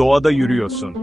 Doğada yürüyorsun.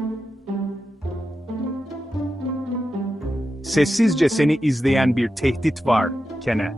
Sessizce seni izleyen bir tehdit var, Kene.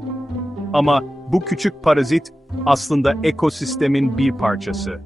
Ama bu küçük parazit aslında ekosistemin bir parçası.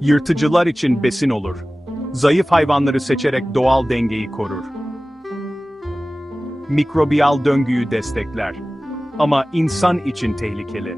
Yırtıcılar için besin olur. Zayıf hayvanları seçerek doğal dengeyi korur. Mikrobiyal döngüyü destekler. Ama insan için tehlikeli.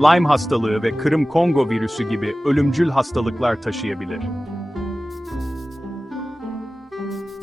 Lyme hastalığı ve Kırım Kongo virüsü gibi ölümcül hastalıklar taşıyabilir.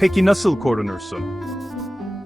Peki nasıl korunursun?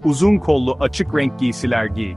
Uzun kollu açık renk giysiler giy.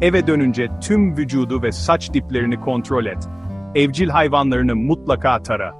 Eve dönünce tüm vücudu ve saç diplerini kontrol et. Evcil hayvanlarını mutlaka tara.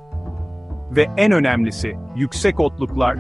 Ve en önemlisi, yüksek otluklar,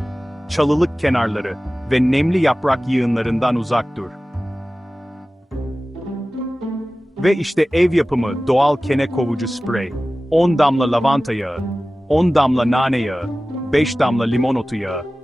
çalılık kenarları ve nemli yaprak yığınlarından uzak dur. Ve işte ev yapımı doğal kene kovucu sprey. 10 damla lavanta yağı, 10 damla nane yağı, 5 damla limon otu yağı,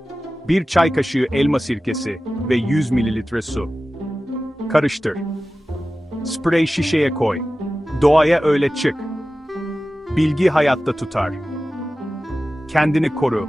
1 çay kaşığı elma sirkesi ve 100 mililitre su. Karıştır. Sprey şişeye koy. Doğaya öyle çık. Bilgi hayatta tutar. Kendini koru.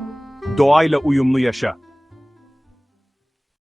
Doğayla uyumlu yaşa.